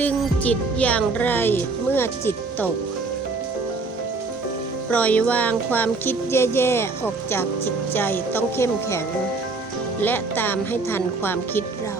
ดึงจิตอย่างไรเมื่อจิตตก ปล่อยวางความคิดแย่ๆ ออกจากจิตใจต้องเข้มแข็ง และตามให้ทันความคิดเรา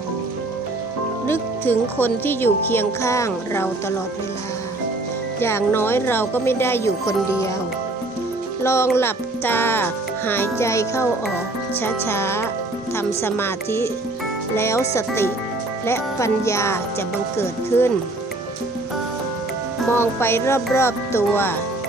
นึกถึงคนที่อยู่เคียงข้างเราตลอดเวลา อย่างน้อยเราก็ไม่ได้อยู่คนเดียว ลองหลับตาหายใจเข้าออกช้าๆทำสมาธิ แล้วสติ และปัญญาจะบังเกิดขึ้น มองไปรอบๆตัว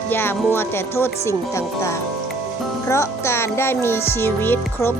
อย่ามัวแต่โทษสิ่งต่างๆ เพราะการได้มีชีวิตครบ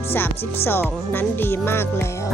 32 นั้นดีมากแล้ว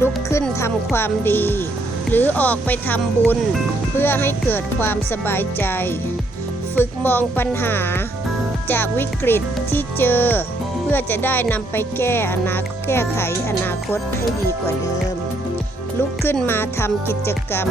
ลุกขึ้นทำความดี หรือออกไปทำบุญเพื่อให้เกิดความสบายใจ ฝึกมองปัญหา จากวิกฤตที่เจอ เพื่อจะได้นำไปแก้อนาแก้ไขอนาคตให้ดีกว่าเดิม ลุกขึ้นมาทำกิจกรรม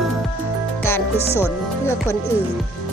การกุศลเพื่อคนอื่น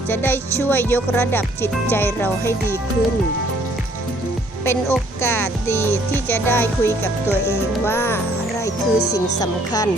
จะได้ช่วยยกระดับจิตใจเราให้ดีขึ้น เป็นโอกาสดีที่จะได้คุยกับตัวเองว่าอะไรคือสิ่งสำคัญ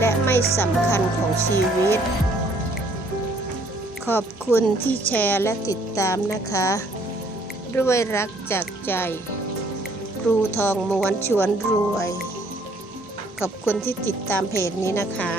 และไม่สำคัญของชีวิตขอบคุณที่แชร์และติดตามนะคะ ด้วยรักจากใจ ครูทองม้วนชวนรวย ขอบคุณที่ติดตามเพจนี้นะคะ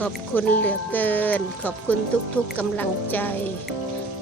ขอบคุณเหลือเกิน ขอบคุณทุกๆกำลังใจ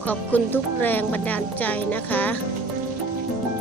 ขอบคุณทุกแรงบันดาลใจนะคะ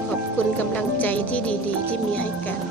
ขอบคุณกำลังใจที่ดีๆ ที่มีให้กัน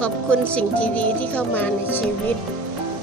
ขอบคุณสิ่งที่ดีที่เข้ามาในชีวิต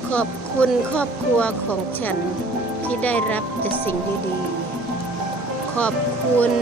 ขอบคุณครอบครัวของฉันที่ได้รับแต่สิ่งดีๆ ขอบคุณ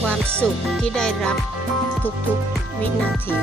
ความสุขที่ได้รับทุกๆวินาที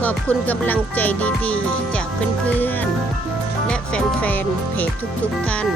ขอบคุณกำลังใจดีๆ จากเพื่อนๆ และแฟนๆ เพจทุกๆท่าน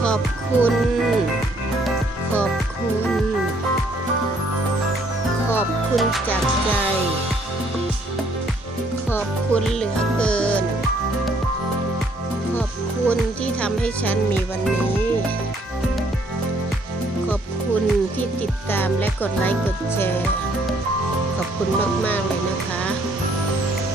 ขอบคุณ ขอบคุณ ขอบคุณจากใจ ขอบคุณเหลือเกิน คุณที่ทำให้ฉันมีวันนี้ ขอบคุณที่ติดตามและกดไลค์กดแชร์ ขอบคุณมาก ๆ เลยนะคะ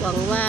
หวังว่า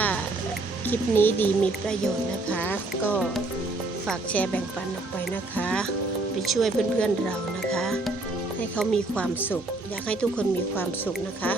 คลิปนี้ดีมีประโยชน์นะคะ ก็ฝากแชร์แบ่งปันออกไปนะคะ ไปช่วยเพื่อน ๆ เรานะคะ ให้เขามีความสุข อยากให้ทุกคนมีความสุขนะคะ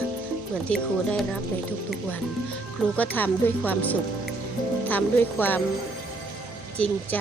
เหมือนที่ครูได้รับในทุกๆวัน ครูก็ทำด้วยความสุข ทำด้วยความจริงใจ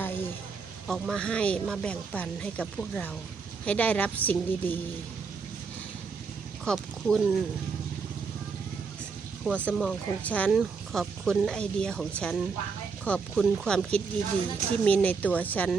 ออกมาให้มาแบ่งปันให้กับพวกเรา ให้ได้รับสิ่งดีๆ ขอบคุณ หัวสมองของฉัน ขอบคุณไอเดียของฉัน ขอบคุณความคิดดีๆ ที่มีในตัวฉัน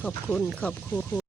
ขอบคุณขอบคุณ